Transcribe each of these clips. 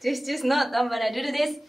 ジュースジュースのドンバラルルです。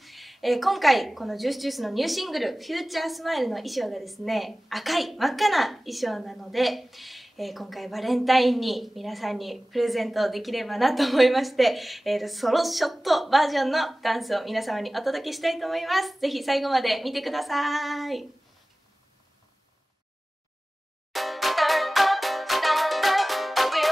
えー今回、このジュースジュースのニューシングル、フューチャースマイルの衣装がですね、赤い、真っ赤な衣装なので、えー今回バレンタインに皆さんにプレゼントできればなと思いまして、えーソロショットバージョンのダンスを皆様にお届けしたいと思います。ぜひ最後まで見てください。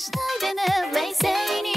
しないでね冷静に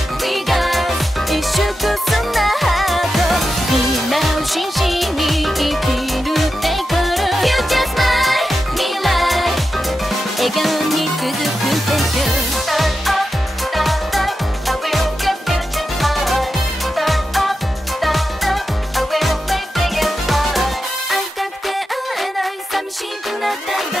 しくなったんだ。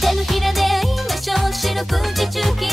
手のひらで会いましょう白く地中君に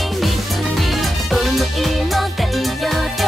思いの太陽と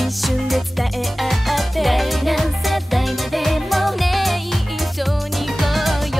一瞬で伝え合って。第何世代までもね一緒に行こうよ。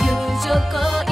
友情恋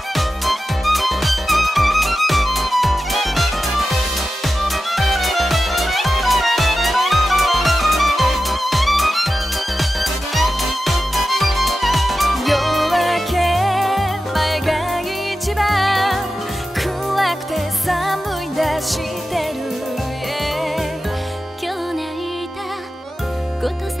ことさ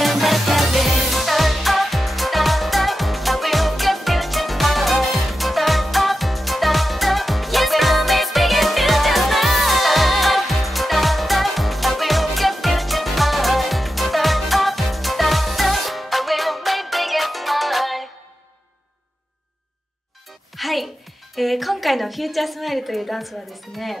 はい、えー今回の「フューチャースマイルというダンスはですね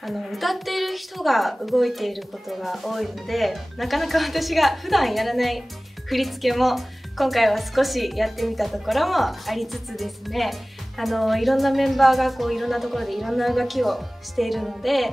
あの歌っている人が動いていることが多いのでなかなか私が普段やらない振り付けも今回は少しやってみたところもありつつですねあのいろんなメンバーがこういろんなところでいろんな動きをしているので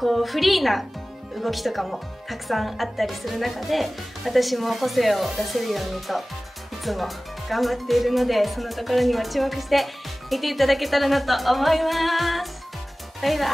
こうフリーな動きとかもたくさんあったりする中で私も個性を出せるようにといつも頑張っているのでそのところにも注目して見ていただけたらなと思います。バイバーイ、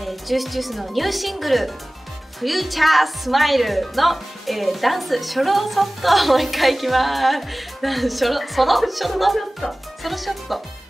えージュースジュースのニューシングル「フューチャースマイルの」えーダンスソロショットもう一回いきます。ダンスソロソロショット。ソロショット。